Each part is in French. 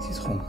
Citron.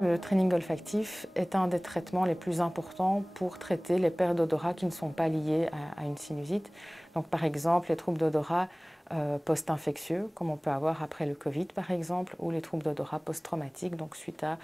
Le training olfactif est un des traitements les plus importants pour traiter les pertes d'odorat qui ne sont pas liées à, une sinusite. Donc, par exemple, les troubles d'odorat euh, post-infectieux, comme on peut avoir après le Covid par exemple, ou les troubles d'odorat post-traumatiques, donc suite à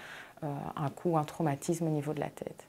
euh, un coup, un traumatisme au niveau de la tête.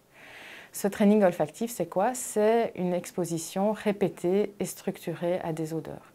Ce training olfactif, c'est quoi? C'est une exposition répétée et structurée à des odeurs.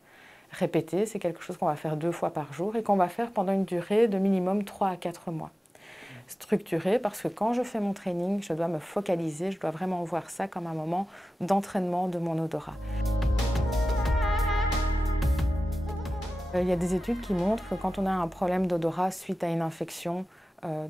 Répétée, c'est quelque chose qu'on va faire deux fois par jour et qu'on va faire pendant une durée de minimum 3 à 4 mois structuré parce que quand je fais mon training, je dois me focaliser, je dois vraiment voir ça comme un moment d'entraînement de mon odorat. Euh, il y a des études qui montrent que quand on a un problème d'odorat suite à une infection,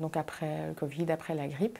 donc après le Covid, après la grippe,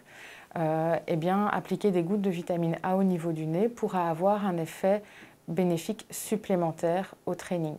euh, eh bien, appliquer des gouttes de vitamine A au niveau du nez pourra avoir un effet bénéfique supplémentaire au training.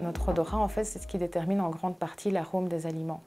Notre odorat, en fait, c'est ce qui détermine en grande partie l'arôme des aliments.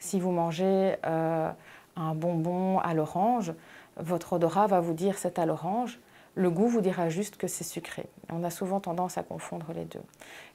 Si vous mangez euh, un bonbon à l'orange, votre odorat va vous dire c'est à l'orange. Le goût vous dira juste que c'est sucré. On a souvent tendance à confondre les deux.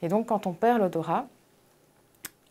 Et donc, quand on perd l'odorat,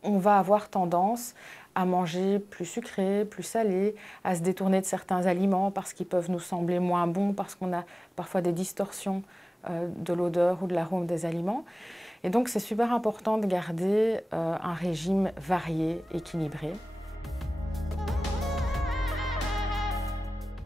on va avoir tendance à manger plus sucré, plus salé, à se détourner de certains aliments parce qu'ils peuvent nous sembler moins bons, parce qu'on a parfois des distorsions euh, de l'odeur ou de l'arôme des aliments. Et donc c'est super important de garder euh, un régime varié, équilibré.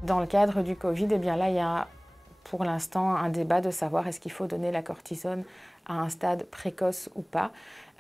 Dans le cadre du Covid, eh bien là, il y a pour l'instant un débat de savoir est-ce qu'il faut donner la cortisone à un stade précoce ou pas.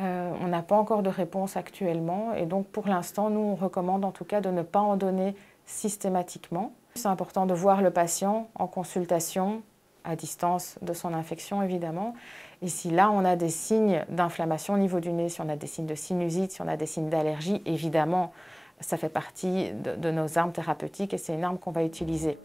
Euh, on n'a pas encore de réponse actuellement et donc pour l'instant, nous, on recommande en tout cas de ne pas en donner systématiquement. C'est important de voir le patient en consultation à distance de son infection évidemment. Et si là on a des signes d'inflammation au niveau du nez, si on a des signes de sinusite, si on a des signes d'allergie, évidemment ça fait partie de, de nos armes thérapeutiques et c'est une arme qu'on va utiliser.